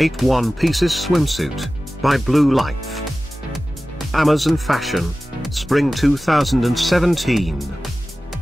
8 One Pieces Swimsuit, by Blue Life. Amazon Fashion, Spring 2017.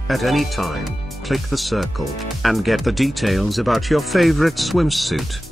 At any time, click the circle, and get the details about your favorite swimsuit.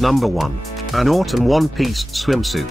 Number 1. An Autumn One-Piece Swimsuit.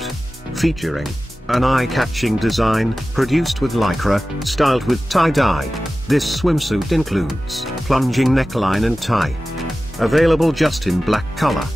Featuring an eye-catching design, produced with lycra, styled with tie-dye. This swimsuit includes plunging neckline and tie. Available just in black color.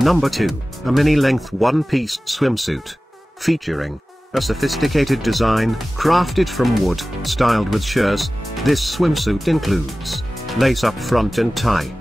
Number 2, a mini-length one-piece swimsuit. Featuring a sophisticated design, crafted from wood, styled with shears. This swimsuit includes lace up front and tie.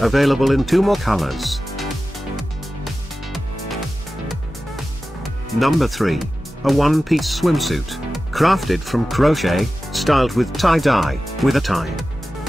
Available in two more colors. Number 3. A one-piece swimsuit. Crafted from crochet, styled with tie-dye, with a tie.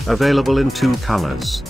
Available in two colors.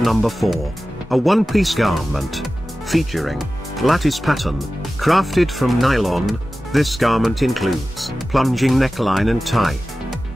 Number 4. A one-piece garment. Featuring lattice pattern, crafted from nylon. This garment includes plunging neckline and tie.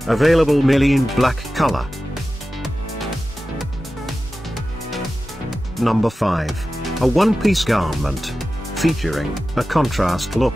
Available merely in black color. Number 5. A one-piece garment. Featuring a contrast look.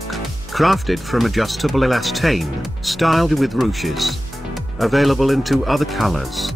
Crafted from adjustable elastane, styled with ruches. Available in two other colors.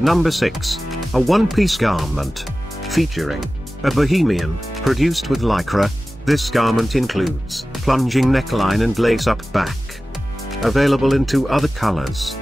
Number 6. A one-piece garment. Featuring a bohemian, produced with lycra. This garment includes plunging neckline and lace-up back. Available in two other colors.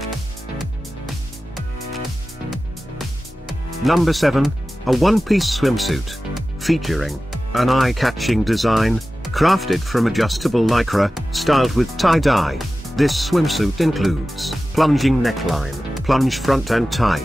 Number 7, a one-piece swimsuit. Featuring an eye-catching design, crafted from adjustable lycra, styled with tie-dye. This swimsuit includes plunging neckline, plunge front and tie.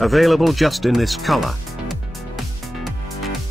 Available just in this color.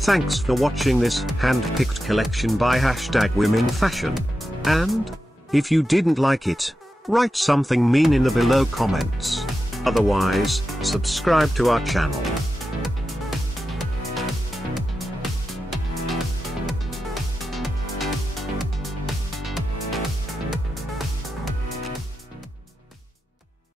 Thanks for watching this hand-picked collection by hashtag women fashion. And, if you didn't like it, write something mean in the below comments. Otherwise, subscribe to our channel.